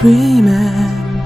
dreaming.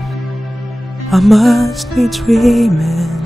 I must be dreaming.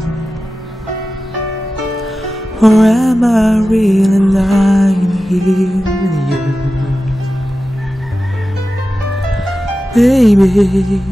Or am I really lying here with you? Baby,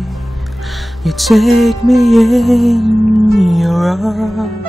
you take me in your arms.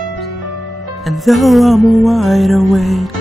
And though I'm wide awake,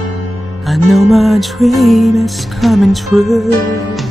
I know my dream is coming true.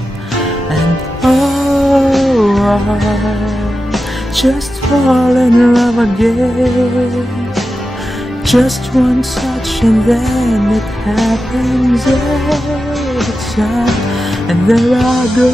Oh, just fall in love again. Just one touch and then it happens oh, every time. And there I go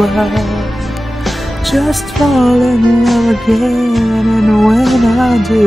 back. Just fall in love again, and when I do,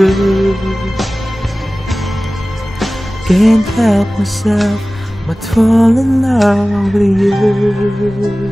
can't help myself but fall in love with you.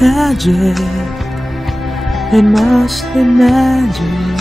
Magic, it must be magic.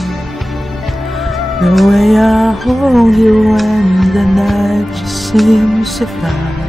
The way I hold you when the night just seems to fly.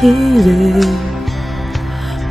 Easy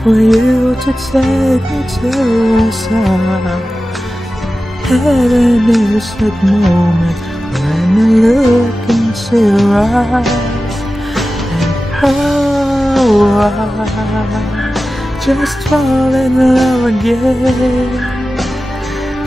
for you to take me to a side. Heaven is that moment when I look into your eyes. And oh, I just fall in love again.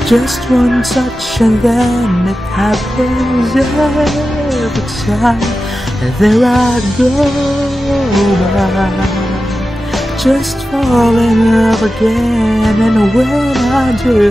Just one touch and then it happens every time. And there I go back. Just fall in love again. And when I do,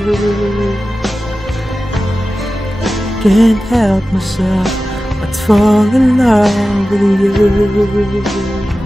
can't help myself but fall in love with you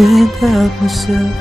can't help myself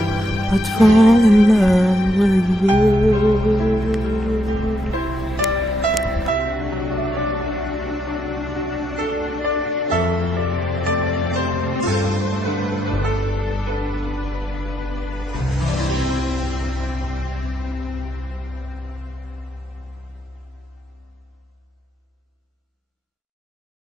but fall in love with you.